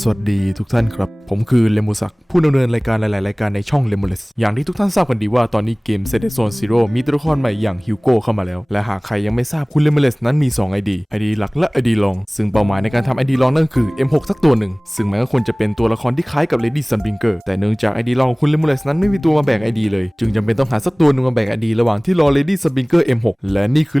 สวัสดีทุกท่านครับ ผมคือเลมูสักผู้ดำเนินรายการหลาย ๆ รายการในช่องเลมูเลสอย่างที่ทุกท่านทราบกันดีว่าตอนนี้เกม s e t โซนซีโร่มีตัวละครใหม่อย่างฮิวโก้เข้ามาแล้ว และหากใครยังไม่ทราบคุณเลมูเลสนั้นมี 2 ID ID หลักและ ID รอง ซึ่งเป้าหมายในการทำ ID รองนั่นคือ M6 สักตัวหนึ่ง ซึ่งมันก็ควรจะเป็นตัวละครที่คล้ายกับ Lady Sunbringer แต่เนื่องจาก ID รองของคุณเลมูเลสนั้นไม่มีตัวมาแบ่ง ID เลย จึงจำเป็นต้องหาสักตัวหนึงมาแบ่ง ID ระหว่างที่รอ Lady Sunbringer M6 และนี่คือ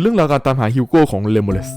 เรื่องราวการตามหาฮิวโก้ของเลมูเลส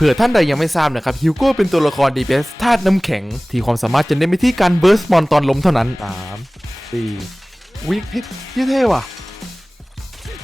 เผื่อท่านใดยังไม่ทราบนะครับฮิวโก้เป็นตัวละครดีเบสธาตุน้ำแข็ง ที่ความสามารถจะเน้นไปที่การเบิร์สมอนตอนล้มเท่านั้นสามสี่วิเฮ้ยเฮ้ยเท่ว่ะ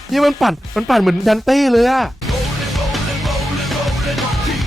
เฮ้ยมันปั่นมันปั่นเหมือนดันเต้เลยอะ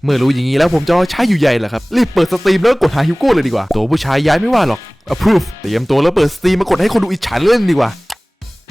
เมื่อรู้อย่างนี้แล้วผมจะเอาใช้อยู่ใหญ่แหละครับ รีบเปิดสตรีมแล้วกดหาฮิวโก้เลยดีกว่า ตัวผู้ชายย้ายไม่ว่าหรอก approve เตรียมตัวแล้วเปิดสตรีมมากดให้คนดูอิจฉาเล่นดีกว่า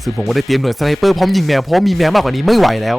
ซึ่งผมก็ได้เตรียมหน่วยสไนเปอร์พร้อมยิงแมวเพราะมีแมวมากกว่านี้ไม่ไหวแล้ว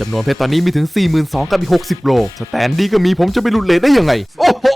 จำนวนเพชรตอนนี้มีถึง 42,000กับอีก 60 โล สแตนดี้ก็มีผมจะไปหลุดเลทได้ยังไง โอ้โห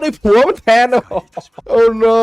ได้ผัวมันแทนอะโอ้ no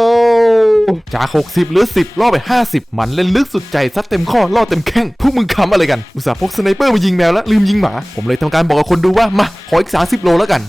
จาก 60เหรือ 10ล่อไป 50 มันเล่นลึกสุดใจซัดเต็มข้อล่อเต็มแข้งพวกมึงคำอะไรกัน อุตส่าห์พกสไนเปอร์มายิงแมวแล้วลืมยิงหมา ผมเลยทำการบอกกับคนดูว่ามาขออีก 30 โลแล้วกัน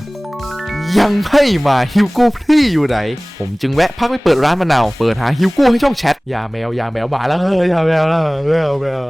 ยังให้มาฮิวโก้พี่อยู่ไหน ผมจึงแวะพักไปเปิดร้านมะนาว เปิดหาฮิวโก้ให้ช่องแชท ยาแมวยาแมวมาแล้วเฮ้ยยาแมวแล้วแมวแมว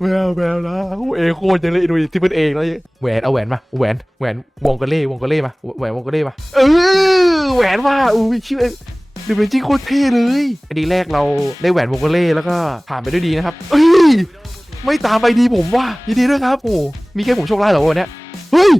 แมวแมวแล้วอู้เอโคตรจะเลยดูดิที่เป็นเองแล้วแหวนเอาแหวนมาแหวนแหวนวงกะเล่วงกะเล่มาแหวนวงกะเล่มาเออแหวนว่าอุ้ยชื่อดูเป็นจริงโคตรเท่เลยไอดีแรกเราได้แหวนวงกะเล่แล้วก็ผ่านไปด้วยดีนะครับเอ้ยไม่ตามไปดีผมว่ายินดีด้วยครับโอ้มีแค่ผมโชคร้ายเหรอวันเนี้ยเฮ้ย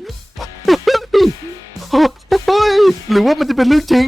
เฮ้ยหรือว่ามันจะเป็นเรื่องจริง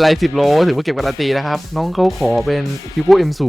เป็นไรสิบโลถือว่าเก็บการันตีนะครับ น้องเขาขอเป็นฮิวโก้ M0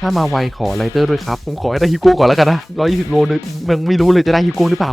ถ้ามาไวขอไลเตอร์ด้วยครับ ผมขอให้ได้ฮิวโก้ก่อนแล้วกันนะร้อยยี่สิบโลนึงมันไม่รู้เลยจะได้ฮิวโก้หรือเปล่า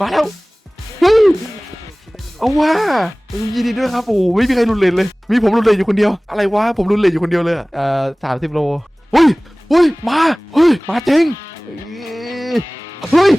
มาแล้ว เฮ้ย เอาว่ายินดีด้วยครับโอ้ไม่มีใครรุนเลนเลย มีผมรุนเลนอยู่คนเดียว อะไรวะผมรุนเลนอยู่คนเดียวเลยเอ่อสามสิบโลเฮ้ยเฮ้ยมาเฮ้ยมาจริงเฮ้ย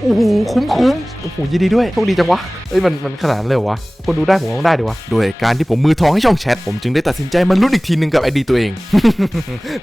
โอ้โหคุ้มคุ้ม โอ้โหยินดีด้วยโชคดีจังวะเอ้ยมันมันขนาดเลยวะคนดูได้ผมต้องได้ดิวะโดยการที่ผมมือทองให้ช่องแชทผมจึงได้ตัดสินใจมันรุ่นอีกทีหนึ่งกับไอดีตัวเอง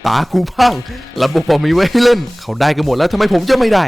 ตาคูพังระบบผมมีไว้ให้เล่น เขาได้กันหมดแล้วทำไมผมจะไม่ได้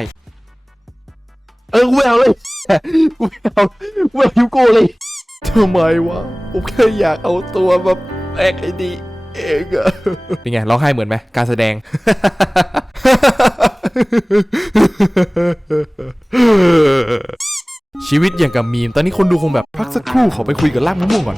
เออกูไม่เอาเลยกูไม่เอากูไม่เอาฮิวโก้เลยทำไมวะผมแค่อยากเอาตัวมาแอกไอดีเองอะเป็นไงร้องไห้เหมือนไหมการแสดง ชีวิตอย่างกับมีม ตอนนี้คนดูคงแบบพักสักครู่ขอไปคุยกับลากมะม่วงก่อน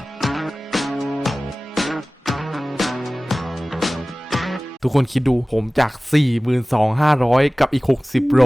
ทุกคนคิดดูผมจาก 42,500 กับอีก 60 โล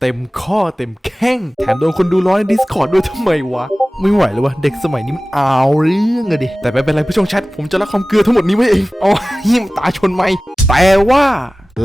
เต็มข้อเต็มแข้ง แถมโดนคนดูร้อยใน Discord ด้วยทำไมวะ ไม่ไหวเลยวะเด็กสมัยนี้มันเอาเรื่องอะดิแต่ไม่เป็นไรผู้ชมแชทผมจะรับความเกลือทั้งหมดนี้ไว้เองอ๋อหิมตาชนไหมแต่ว่า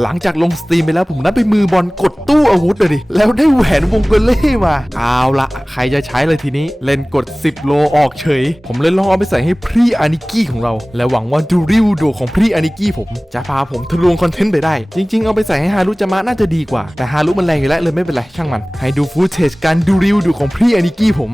หลังจากลงสตรีมไปแล้วผมนัดไปมือบอลกดตู้อาวุธเลยดิ แล้วได้แหวนวงเกเล่มาเอาละใครจะใช้เลยทีนี้ เล่นกด 10 โลออกเฉย ผมเลยลองเอาไปใส่ให้พรีอานิกี้ของเรา และหวังว่าดูริวโดของพรีอานิกี้ผม จะพาผมทะลวงคอนเทนต์ไปได้ จริง ๆ เอาไปใส่ให้ฮารุจะมาน่าจะดีกว่า แต่ฮารุมันแรงอยู่แล้วเลยไม่เป็นไรช่างมัน ให้ดูฟูเทจการดูริวดูของพรีอานิกี้ผม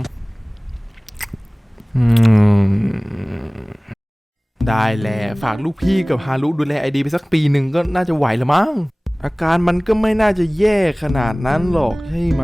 ได้แหละฝากลูกพี่กับฮารุดูแลไอดีไปสักปีหนึ่งก็น่าจะไหวละมั้ง อาการมันก็ไม่น่าจะแย่ขนาดนั้นหรอกใช่ไหม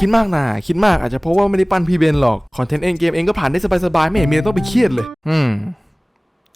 คิดมากนะคิดมากอาจจะเพราะว่าไม่ได้ปั้นพี่เบนหรอก คอนเทนต์เองเกมเองก็ผ่านได้สบายๆ ไม่เห็นมีต้องไปเครียดเลย อืม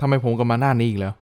ทำไมผมกับมาหน้านี้อีกแล้ว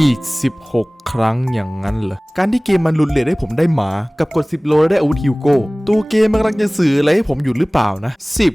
อีก 16 ครั้งอย่างนั้นเหรอ การที่เกมมันลุดเลทให้ผมได้หมา กับกด 10 โลแล้วได้อาวุธฮิวโก้ ตัวเกมมันกำลังจะสื่ออะไรให้ผมอยู่หรือเปล่านะ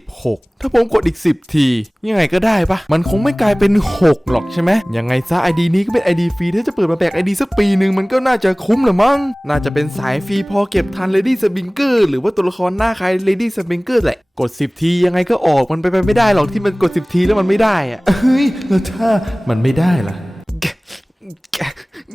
16 ถ้าผมกดอีก 10 ที ยังไงก็ได้ปะมันคงไม่กลายเป็น 6 หรอกใช่ไหมยังไงซะ ID นี้ก็เป็น ID ฟรีถ้าจะเปิดมาแบก ID สักปีหนึ่งมันก็น่าจะคุ้มละมั้ง น่าจะเป็นสายฟรีพอเก็บทัน Lady s p i n k e r หรือว่าตัวละครหน้าคล้าย Lady s p i n k e r แหละ กด 10 ทียังไงก็ออกมันไปไปไม่ได้หรอกที่มันกด 10 ทีแล้วมันไม่ได้อะเฮ้ยแล้วถ้ามันไม่ได้ล่ะ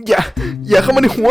อย่า อย่าเข้ามาในหัว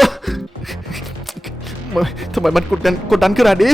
ทำไมมันกดดันกดดันขนาดนี้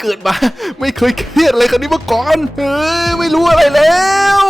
เกิดมา ไม่เคยเครียดอะไรขนาดนี้มาก่อนเฮ้ยไม่รู้อะไรแล้ว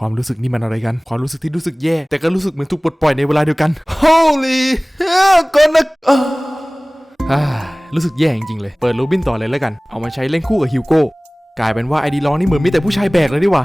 ความรู้สึกนี่มันอะไรกัน ความรู้สึกที่รู้สึกแย่ แต่ก็รู้สึกเหมือนถูกปลดปล่อยในเวลาเดียวกัน Holy ก่อนนะอ่ารู้สึกแย่จริงๆเลย เปิดโรบินต่อเลยแล้วกัน เอามาใช้เล่นคู่กับฮิวโก้ กลายเป็นว่าไอดีลองนี่เหมือนมีแต่ผู้ชายแบกเลยดีกว่า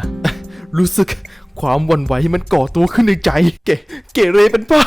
รู้สึก ความวันไหวมันก่อตัวขึ้นในใจ เกเกเรเป็นบ้า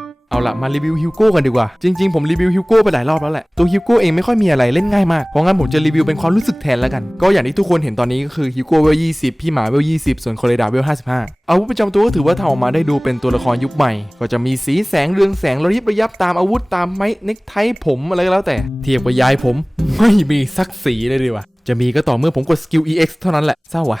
เอาละมารีวิวฮิวโก้กันดีกว่า จริง ๆ ผมรีวิวฮิวโก้ไปหลายรอบแล้วแหละ ตัวฮิวโก้เองไม่ค่อยมีอะไรเล่นง่ายมาก เพราะงั้นผมจะรีวิวเป็นความรู้สึกแทนแล้วกัน ก็อย่างที่ทุกคนเห็นตอนนี้ก็คือฮิวโก้เวล20พี่หมาเวล20ส่วนโคเรดาเวล55อาวุธประจำตัวก็ถือว่าทำออกมาได้ดูเป็นตัวละครยุคใหม่ ก็จะมีสีแสงเรืองแสงระยิบระยับตามอาวุธตามไม้เน็กไทผมอะไรก็แล้วแต่ เทียบกับยายผม ไม่มีสักสีเลยดีกว่าจะมีก็ต่อเมื่อผมกดสกิล EX เท่านั้นแหละเศร้าว่ะ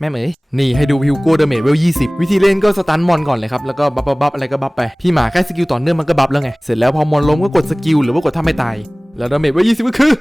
แม่เมยนี่ให้ดูฮิวโก้เดเมจเวล20วิธีเล่นก็สตันมอนก่อนเลยครับ แล้วก็บัฟบัฟบัฟอะไรก็บัฟไป พี่หมาแค่สกิลต่อเนื่องมันก็บัฟแล้วไง เสร็จแล้วพอมอนล้มก็กดสกิลหรือว่ากดท่าไม่ตาย แล้วเดเมจเวล20ก็คือ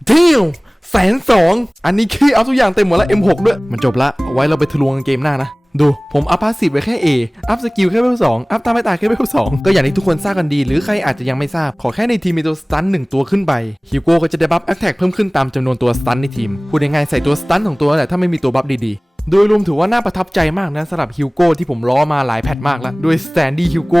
เที่ยวแสนสองอันนี้ขี้เอาทุกอย่างเต็มหมดแล้ว M6 ด้วย มันจบละเอาไว้เราไปทะลวงกันเกมหน้านะ ดูผมอัพพาสซีฟไว้แค่ A อัพสกิลแค่เวลสองอัพท่าไม่ตายแค่เวลสองก็อย่างที่ทุกคนทราบกันดี หรือใครอาจจะยังไม่ทราบ ขอแค่ในทีมมีตัวสตันหนึ่งตัวขึ้นไปฮิวโก้ก็จะได้บัฟแอคแท็กเพิ่มขึ้นตามจำนวนตัวสตันในทีม พูดง่ายๆใส่ตัวสตันของตัวแหละถ้าไม่มีตัวบัฟดี โดยรวมถือว่าน่าประทับใจมากนะสำหรับฮิวโก้ที่ผมล้อมาหลายแพทมากแล้ว ด้วยสแตนดี้ฮิวโก้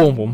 ของผม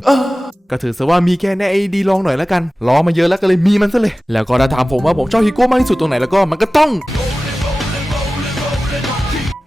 ก็ถือซะว่ามีแค่ในไอดีลองหน่อยแล้วกันล้อมาเยอะแล้วก็เลยมีมันซะเลย แล้วก็ถ้าถามผมว่าผมชอบฮิวโก้มากที่สุดตรงไหนแล้วก็มันก็ต้อง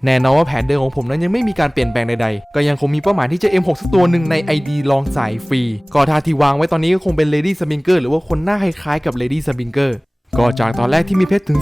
แน่นอนว่าแผนเดิมของผมนั้นยังไม่มีการเปลี่ยนแปลงใดๆ ก็ยังคงมีเป้าหมายที่จะ M6 สักตัวหนึ่งใน ID ลองสายฟรี ก็ท่าที่วางไว้ตอนนี้ก็คงเป็น Lady s p i n k e r หรือว่าคนหน้าคล้ายๆกับ Lady s p i n k e r ก็จากตอนแรกที่มีเพชรถึง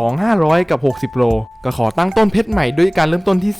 42,500 กับ 60 โล ก็ขอตั้งต้นเพชรใหม่ด้วยการเริ่มต้นที่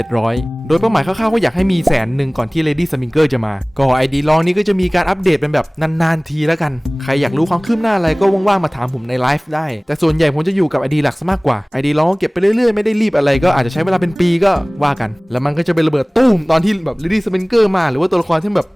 37,000 โดยเป้าหมายคร่าวๆก็อยากให้มีแสนหนึ่งก่อนที่ Lady s p i n k e r จะมา ก็ ID ลองนี้ก็จะมีการอัปเดตเป็นแบบนานๆทีแล้วกัน ใครอยากรู้ความคืบหน้าอะไรก็ว่างๆมาถามผมในไลฟ์ได้ แต่ส่วนใหญ่ผมจะอยู่กับ ID หลักซะมากกว่า ID ลองเก็บไปเรื่อยๆไม่ได้รีบอะไรก็อาจจะใช้เวลาเป็นปีก็ว่ากัน แล้วมันก็จะไประเบิดตุ้มตอนที่แบบ Lady s p i n k e r มา หรือว่าตัวละครที่แบบ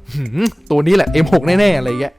ตัวนี้แหละ M6 แน่ๆอะไรเงี้ย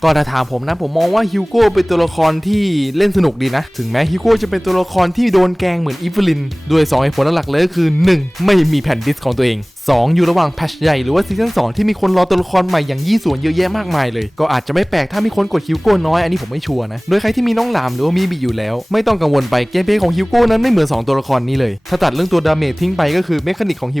ก็ถ้าถามผมนะผมมองว่าฮิวโก้เป็นตัวละครที่เล่นสนุกดีนะ ถึงแม้ฮิวโก้จะเป็นตัวละครที่โดนแกงเหมือนอีฟลินด้วย2เหตุผลหลักเลยก็คือ 1. ไม่มีแผ่นดิสของตัวเอง 2. อยู่ระหว่างแพชใหญ่หรือว่าซีซั่น2ที่มีคนรอตัวละครใหม่อย่างยี่สวนเยอะแยะมากมายเลย ก็อาจจะไม่แปลกถ้ามีคนกดฮิวโก้น้อยอันนี้ผมไม่ชัวร์นะ โดยใครที่มีน้องหลามหรือว่ามีบีอยู่แล้ว ไม่ต้องกังวลไปเกมเพลย์ของฮิวโก้นั้นไม่เหมือนสองตัวละครนี้เลย ถ้าตัดเรื่องตัวดาเมจทิ้งไปก็คือเมคานิกของฮิ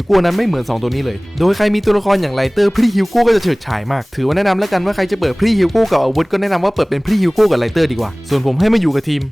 วโก้นั้นไม่เหมือนสองตัวนี้เลย โดยใครมีตัวละครอย่างไลเตอร์พรีฮิวโก้ก็จะเฉิดฉายมาก ถือว่าแนะนำแล้วกันว่าใครจะเปิดพรีฮิวโก้กับอาวุธก็แนะนำว่าเปิดเป็นพรีฮิวโก้กับไลเตอร์ดีกว่า ส่วนผมให้มาอยู่กับทีม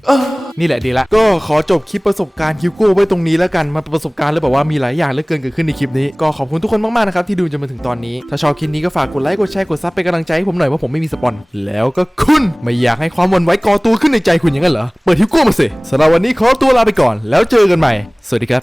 นี่แหละดีละ ก็ขอจบคลิปประสบการณ์ฮิวโก้ไว้ตรงนี้แล้วกันมาประสบการณ์แล้วบอกว่ามีหลายอย่างเหลือเกินเกิดขึ้นในคลิปนี้ก็ขอบคุณทุกคนมากๆนะครับที่ดูจนมาถึงตอนนี้ ถ้าชอบคลิปนี้ก็ฝากกดไลค์กดแชร์กดซับเป็นกำลังใจให้ผมหน่อยว่าผมไม่มีสปอนแล้วก็คุณไม่อยากให้ความวันไว้ก่อตัวขึ้นในใจคุณอย่างนั้นเหรอเปิดฮิวโก้มาสิสำหรับวันนี้ขอตัวลาไปก่อน แล้วเจอกันใหม่ สวัสดีครับ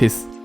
peace